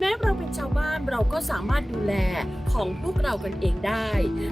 แม้เราเป็นชาวบ้านเราก็สามารถดูแลของพวกเรากันเองได้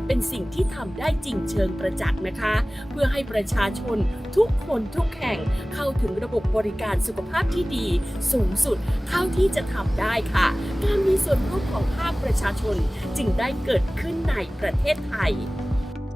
เป็นสิ่งที่ทำได้จริงเชิงประจักษ์นะคะ เพื่อให้ประชาชนทุกคนทุกแห่งเข้าถึงระบบบริการสุขภาพที่ดี สูงสุดเท่าที่จะทำได้ค่ะ การมีส่วนร่วมของภาคประชาชนจึงได้เกิดขึ้นในประเทศไทย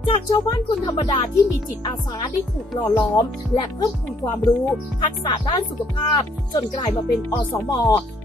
จากชาวบ้านคนธรรมดาที่มีจิตอาสาได้ถูกหล่อล้อม และเพิ่มพูนความรู้ ทักษะด้านสุขภาพ จนกลายมาเป็นอสม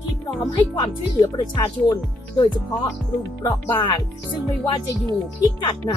ที่พร้อมให้ความช่วยเหลือประชาชน โดยเฉพาะกลุ่มเปราะบาง ซึ่งไม่ว่าจะอยู่พิกัดไหน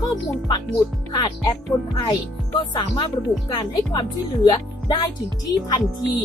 ข้อมูลปักหมุดผ่านแอปคนไทยก็สามารถระบุการให้ความช่วยเหลือได้ถึงที่ทันที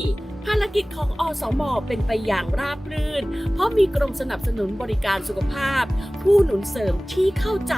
ภารกิจของอสมเป็นไปอย่างราบรื่น ราะมีกรมสนับสนุนบริการสุขภาพ ผู้หนุนเสริมที่เข้าใจ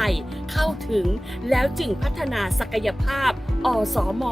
เข้าถึง แล้วจึงพัฒนาศักยภาพ อสม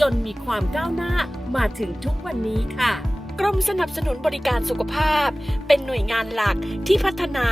จนมีความก้าวหน้ามาถึงทุกวันนี้ค่ะ กรมสนับสนุนบริการสุขภาพ เป็นหน่วยงานหลักที่พัฒนา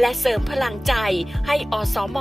และเสริมพลังใจให้อสม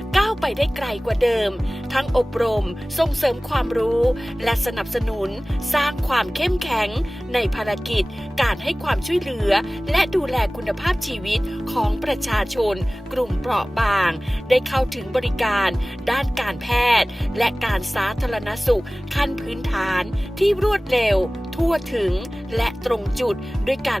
ก้าวไปได้ไกลกว่าเดิม ทั้งอบรมส่งเสริมความรู้ และสนับสนุนสร้างความเข้มแข็ง ในภารกิจ การให้ความช่วยเหลือ และดูแลคุณภาพชีวิตของประชาชน กลุ่มเปราะบาง ได้เข้าถึงบริการ ด้านการแพทย์ และการสาธารณสุขขั้นพื้นฐานที่รวดเร็ว ทั่วถึงและตรงจุดด้วยการ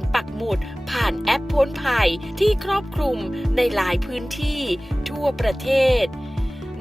ปักหมุดผ่านแอปพ้นภัยที่ครอบคลุมในหลายพื้นที่ทั่วประเทศ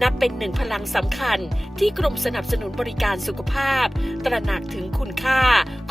นับเป็นหนึ่งพลังสำคัญที่กรมสนับสนุนบริการสุขภาพ ตระหนักถึงคุณค่า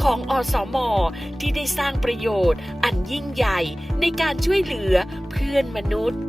ของอสมที่ได้สร้างประโยชน์ อันยิ่งใหญ่ในการช่วยเหลือเพื่อนมนุษย์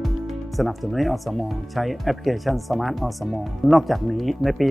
สนับสนุนให้อสมใช้แอปพลิเคชัน Smart อสมนอกจากนี้ในปี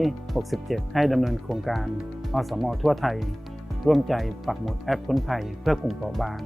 2567 ให้ดำเนินโครงการอสมทั่วไทย ร่วมใจปักหมุดแอปพ้นภัยเพื่อกลุ่มเปราะบาง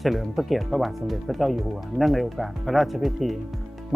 เฉลิมพระเกียรติพระบาทสมเด็จพระเจ้าอยู่หัวเนื่องในโอกาสพระราชพิธี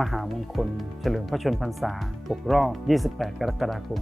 มหามงคล เฉลิมพระชนพรรษา6รอบ 28 กรกฎาคม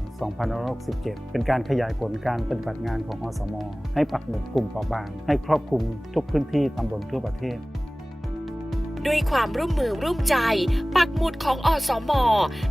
2567 เป็นการขยายผลการปฏิบัติงานของอสม ให้ปักหมุดกลุ่มเปราะบาง ให้ครอบคลุมทุกพื้นที่ตำบลทั่วประเทศ ด้วยความร่วมมือร่วมใจ ปักหมุดของอสม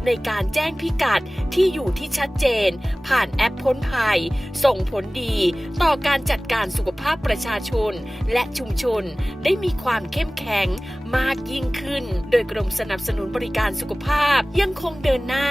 ในการแจ้งพิกัดที่อยู่ที่ชัดเจน ผ่านแอปพ้นภัย ส่งผลดีต่อการจัดการสุขภาพประชาชน และชุมชนได้มีความเข้มแข็งมากยิ่งขึ้น โดยกรมสนับสนุนบริการสุขภาพยังคงเดินหน้า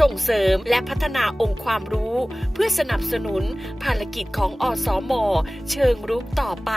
ส่งเสริมและพัฒนาองค์ความรู้ เพื่อสนับสนุนภารกิจของอสม เชิงรุกต่อไป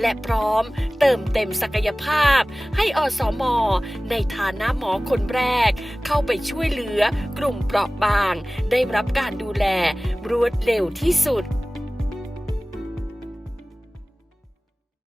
และพร้อมเติมเต็มศักยภาพให้อสม ในฐานะหมอคนแรก เข้าไปช่วยเหลือกลุ่มเปราะบาง ได้รับการดูแลรวดเร็วที่สุด